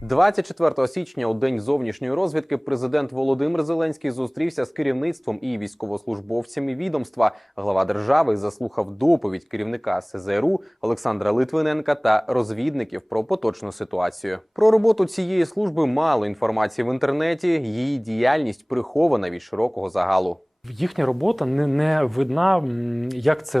24 січня, у день зовнішньої розвідки, президент Володимир Зеленський зустрівся з керівництвом і військовослужбовцями відомства. Глава держави заслухав доповідь керівника СЗРУ Олександра Литвиненка та розвідників про поточну ситуацію. Про роботу цієї служби мало інформації в інтернеті. Її діяльність прихована від широкого загалу. Їхня робота не, не видна, як це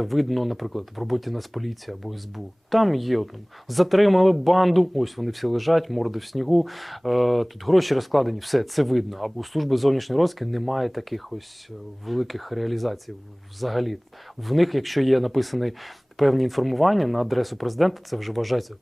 видно, наприклад, в роботі Нацполіції або СБУ. Там є от, затримали банду, ось вони всі лежать, морди в снігу, е, тут гроші розкладені, все це видно. А у служби зовнішньої розвідки немає таких ось е, великих реалізацій взагалі. В них, якщо є написані певні інформування на адресу президента, це вже вважається.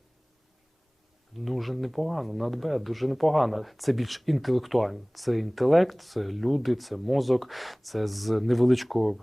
Дуже непогано, надбе, дуже непогано. Це більш інтелектуально. Це інтелект, це люди, це мозок, це з невеличкого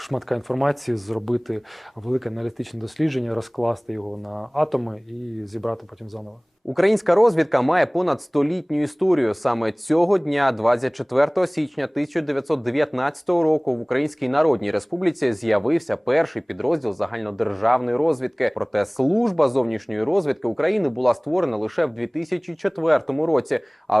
шматка інформації зробити велике аналітичне дослідження, розкласти його на атоми і зібрати потім заново. Українська розвідка має понад столітню історію. Саме цього дня, 24 січня 1919 року, в Українській Народній Республіці з'явився перший підрозділ загальнодержавної розвідки. Проте служба зовнішньої розвідки України була створена лише в 2004 році, а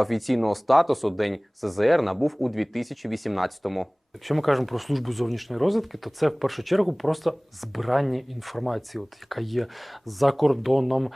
офіційного статусу День СЗР набув у 2018-му. Якщо ми кажемо про службу зовнішньої розвідки, то це в першу чергу просто збирання інформації, от яка є за кордоном.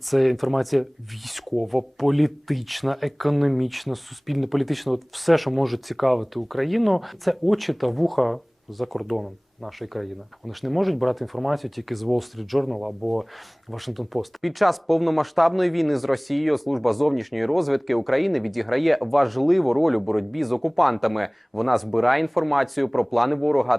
Це інформація військова, політична, економічна, суспільно-політична. От все, що може цікавити Україну, це очі та вуха за кордоном нашої країни. Вони ж не можуть брати інформацію тільки з Wall Street Journal або Washington Post. Під час повномасштабної війни з Росією служба зовнішньої розвідки України відіграє важливу роль у боротьбі з окупантами. Вона збирає інформацію про плани ворога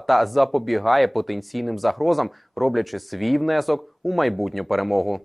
та запобігає потенційним загрозам, роблячи свій внесок у майбутню перемогу.